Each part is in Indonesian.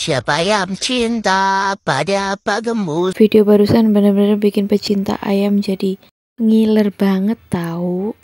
Siapa yang cinta pada Pak Gembus? Video barusan bener-bener bikin pecinta ayam jadi ngiler banget tahu.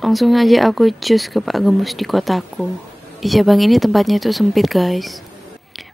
Langsung aja aku cus ke Pak Gembus di kotaku. Di cabang ini tempatnya tuh sempit guys.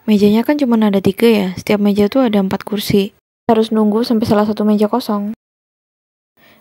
Mejanya kan cuma ada tiga ya, setiap meja tuh ada empat kursi. Harus nunggu sampai salah satu meja kosong.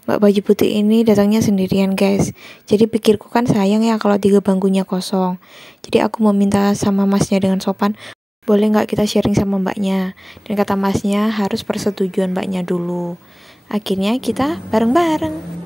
Mbak baju putih ini datangnya sendirian guys. Jadi pikirku kan sayang ya kalau tiga bangkunya kosong. Jadi aku meminta sama masnya dengan sopan, boleh nggak kita sharing sama mbaknya? Dan kata masnya harus persetujuan mbaknya dulu. Akhirnya kita bareng-bareng.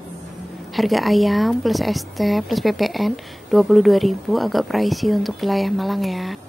Harga ayam plus ST plus PPN 22.000 agak pricey untuk wilayah Malang ya.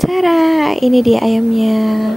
Cara, ini dia ayamnya.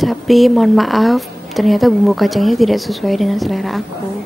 Tapi mohon maaf, ternyata bumbu kacangnya tidak sesuai dengan selera aku.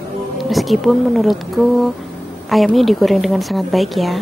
Meskipun menurutku ayamnya digoreng dengan sangat baik ya.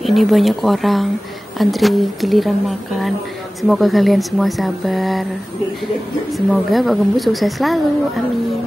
Ini banyak orang antri giliran makan. Semoga kalian semua sabar. Semoga Pak Gembus sukses selalu. Amin.